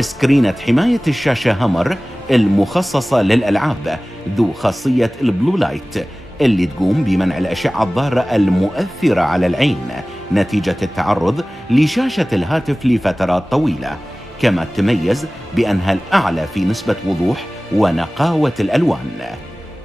سكرينة حماية الشاشة Hammer المخصصة للألعاب. ذو خاصية ال blue light اللي تقوم بمنع الأشعة الضارة المؤثرة على العين نتيجة التعرض لشاشة الهاتف لفترات طويلة. كما تميز بأنها الأعلى في نسبة وضوح ونقاوة الألوان.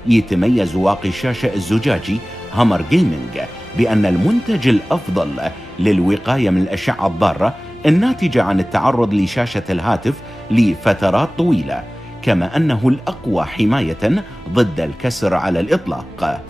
يتميز واقي الشاشة الزجاجي Hammer Gaming بأن المنتج الأفضل للوقاية من الأشعة الضارة الناتجة عن التعرض لشاشة الهاتف لفترات طويلة كما أنه الأقوى حماية ضد الكسر على الإطلاق.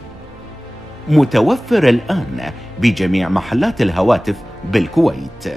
متوفر الآن بجميع محلات الهواتف بالكويت.